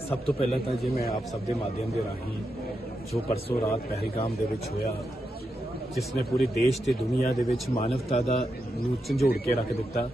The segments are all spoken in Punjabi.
ਸਭ ਤੋਂ ਪਹਿਲਾਂ ਤਾਂ ਜੀ ਮੈਂ ਆਪ ਸਭ ਦੇ ਮਾਧਿਅਮ ਦੇ ਰਾਹੀਂ ਜੋ ਪਰਸੋਂ ਰਾਤ ਪਹਿਲਗਾਮ ਦੇ ਵਿੱਚ ਹੋਇਆ, ਜਿਸ ਨੇ ਪੂਰੇ ਦੇਸ਼ ਤੇ ਦੁਨੀਆ ਦੇ ਵਿੱਚ ਮਾਨਵਤਾ ਦਾ ਨੂੰ ਝੰਜੋੜ ਕੇ ਰੱਖ ਦਿੱਤਾ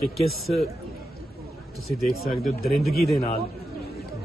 ਕਿ ਕਿਸ, ਤੁਸੀਂ ਦੇਖ ਸਕਦੇ ਹੋ ਦਰਿੰਦਗੀ ਦੇ ਨਾਲ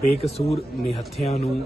ਬੇਕਸੂਰ ਨਿਹੱਥਿਆਂ ਨੂੰ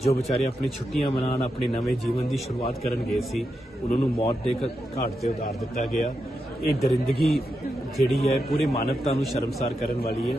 ਜੋ ਵਿਚਾਰੇ ਆਪਣੀ ਛੁੱਟੀਆਂ ਮਨਾਉਣ, ਆਪਣੇ ਨਵੇਂ ਜੀਵਨ ਦੀ ਸ਼ੁਰੂਆਤ ਕਰਨ ਗਏ ਸੀ, ਉਹਨਾਂ ਨੂੰ ਮੌਤ ਦੇ ਘ- ਘਾਟ ਤੇ ਉਤਾਰ ਦਿੱਤਾ ਗਿਆ। ਇਹ ਦਰਿੰਦਗੀ ਜਿਹੜੀ ਹੈ, ਪੂਰੀ ਮਾਨਵਤਾ ਨੂੰ ਸ਼ਰਮਸਾਰ ਕਰਨ ਵਾਲੀ ਹੈ।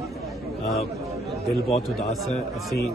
ਦਿਲ ਬਹੁਤ ਉਦਾਸ ਹੈ ਅਸੀਂ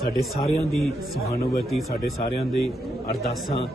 ਸਾਡੇ ਸਾਰਿਆਂ ਦੀ ਸਹਾਨੁਭੂਤੀ, ਸਾਡੇ ਸਾਰਿਆਂ ਦੇ ਅਰਦਾਸਾਂ,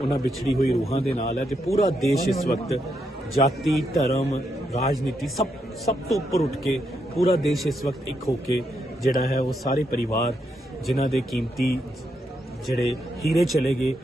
ਉਹਨਾਂ ਵਿਛੜੀ ਹੋਈ ਰੂਹਾਂ ਦੇ ਨਾਲ ਹੈ ਤੇ ਪੂਰਾ ਦੇਸ਼ ਇਸ ਵਕਤ ਜਾਤੀ, ਧਰਮ, ਰਾਜਨੀਤੀ ਸਭ ਸਭ ਤੋਂ ਉੱਪਰ ਉੱਠ ਕੇ ਪੂਰਾ ਦੇਸ਼ ਇਸ ਵਕਤ ਇੱਕ ਹੋ ਕੇ ਜਿਹੜਾ ਹੈ ਉਹ ਸਾਰੇ ਪਰਿਵਾਰ ਜਿਨ੍ਹਾਂ ਦੇ ਕੀਮਤੀ ਜਿਹੜੇ ਹੀਰੇ ਚਲੇ ਗਏ,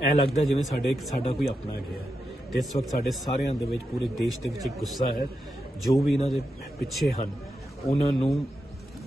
ਐ ਲੱਗਦਾ ਜਿਵੇਂ ਸਾਡੇ ਸਾਡਾ ਕੋਈ ਆਪਣਾ ਗਿਆ ਹੈ। ਤੇ ਇਸ ਵਕਤ ਸਾਡੇ ਸਾਰਿਆਂ ਦੇ ਵਿੱਚ ਪੂਰੇ ਦੇਸ਼ ਦੇ ਵਿੱਚ ਇੱਕ ਗੁੱਸਾ ਹੈ ਜੋ ਵੀ ਇਹਨਾਂ ਦੇ ਪਿੱਛੇ ਹਨ ਉਹਨਾਂ ਨੂੰ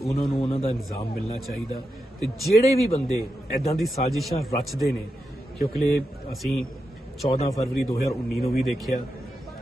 ਉਹਨਾਂ ਨੂੰ ਉਹਨਾਂ ਦਾ ਇਨਜ਼ਾਮ ਮਿਲਣਾ ਚਾਹੀਦਾ। ਤੇ ਜਿਹੜੇ ਵੀ ਬੰਦੇ ਐਦਾਂ ਦੀ ਸਾਜ਼ਿਸ਼ਾਂ ਰਚਦੇ ਨੇ, ਕਿਉਂਕਿ ਅਸੀਂ 14 ਫਰਵਰੀ 2019 ਨੂੰ ਵੀ ਦੇਖਿਆ,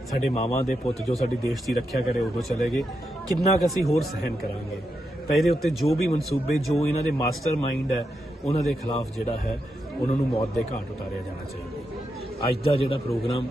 ਸਾਡੇ ਮਾਵਾਂ ਦੇ ਪੁੱਤ ਜੋ ਸਾਡੀ ਦੇਸ਼ ਦੀ ਰੱਖਿਆ ਕਰੇ ਉਦੋਂ ਚਲੇ ਗਏ। ਕਿੰਨਾ ਕੁ ਅਸੀਂ ਹੋਰ ਸਹਿਨ ਕਰਾਂਗੇ? ਤਾਂ ਇਹਦੇ ਉੱਤੇ ਜੋ ਵੀ ਮਨਸੂਬੇ, ਜੋ ਇਹਨਾਂ ਦੇ ਮਾਸਟਰ ਮਾਈਂਡ ਹੈ, ਉਹਨਾਂ ਦੇ ਖਿਲਾਫ ਜਿਹੜਾ ਹੈ, ਉਹਨਾਂ ਨੂੰ ਮੌਤ ਦੇ ਘਾਟ ਉਤਾਰਿਆ ਜਾਣਾ ਚਾਹੀਦਾ। ਅੱਜ ਦਾ ਜਿਹੜਾ ਪ੍ਰੋਗਰਾਮ